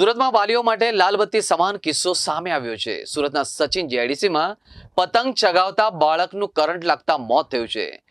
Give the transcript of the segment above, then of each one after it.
સુરતમાં વાલીઓ માટે લાલબત્તી સમાન કિસ્સો સામે આવ્યો છે. સુરતના સચિન જેડીસીમાં પતંગ ચગાવતા બાળકનું કરંટ લાગતા મોત થયું છે.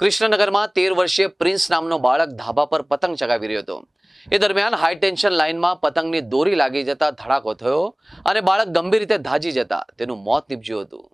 કૃષ્ણનગરમાં તેર વર્ષીય પ્રિન્સ નામનો બાળક ધાબા પર પતંગ ચગાવી રહ્યો હતો. એ દરમિયાન હાઈ લાઇનમાં પતંગની દોરી લાગી જતા ધડાકો થયો અને બાળક ગંભીર રીતે ધાજી જતા તેનું મોત નીપજ્યું હતું.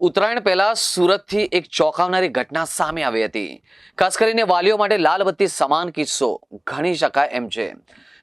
ઉત્તરાયણ પહેલા સુરતથી એક ચોંકાવનારી ઘટના સામે આવી હતી. ખાસ કરીને વાલીઓ માટે લાલબત્તી સમાન કિસ્સો ગણી શકાય એમ છે.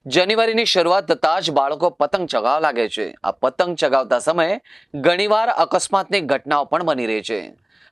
જાન્યુઆરીની શરૂઆત થતાં જ બાળકો પતંગ ચગાવવા લાગે છે. આ પતંગ ચગાવતા સમયે ઘણીવાર અકસ્માતની ઘટનાઓ પણ બની રહી છે.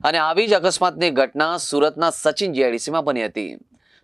અને આવી જ અકસ્માતની ઘટના સુરતના સચિન જીઆઈડીસીમાં બની હતી.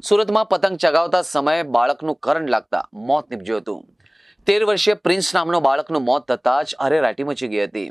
સુરતમાં પતંગ ચગાવતા સમયે બાળકનું કરંટ લાગતા મોત નીપજ્યું હતું. તેર વર્ષીય પ્રિન્સ નામનો બાળકનું મોત થતાં જ અરેરાટી મચી ગઈ હતી.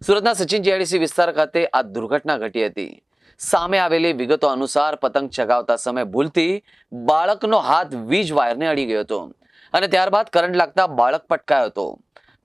સુરતના સચિન જીઆઈડીસી વિસ્તાર ખાતે આ દુર્ઘટના ઘટી હતી. સામે આવેલી વિગતો અનુસાર પતંગ ચગાવતા સમયે ભૂલથી બાળકનો હાથ વીજ વાયરને અડી ગયો હતો. અને ત્યારબાદ કરંટ લાગતા બાળક પટકાયો હતો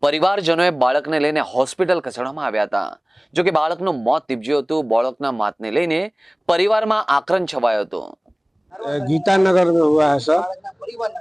પરિવારજનોએ બાળકને લઈને હોસ્પિટલ ખસેડવામાં આવ્યા હતા જો કે બાળકનું મોત નીપજ્યું હતું બાળકના મોતને લઈને પરિવારમાં આક્રંદ છવાયો હતો गीता नगर में हुआ है सर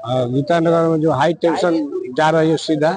और गीता नगर में जो हाई टेंशन जा रही है सीधा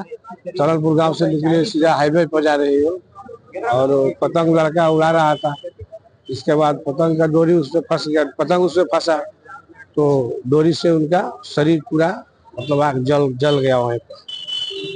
तरलपुर गांव से निकले सीधा हाईवे पर जा रही हो और पतंग लड़का उड़ा रहा था इसके बाद पतंग का डोरी उसमें फंस गया पतंग उसमें फंसा तो डोरी से उनका शरीर पूरा मतलब आग जल जल गया वहीं पर।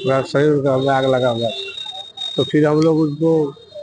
पूरा शरीर का आग लगा हुआ था। तो फिर हम लोग उनको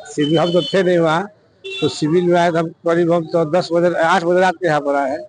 सिविल हम तो थे नहीं वहाँ। तो सिविल में आए थे हम करीब हम तो दस बजे आठ बजे रात के यहाँ पर आए। हैं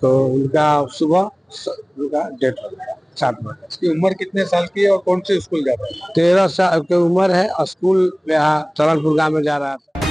तो उनका सुबह उनका डेट हो गया सात बजे। इसकी उम्र कितने साल की है और कौन से स्कूल जा रहा है? तेरह साल की उम्र है स्कूल यहाँ सरनपुर गाँव में जा रहा था।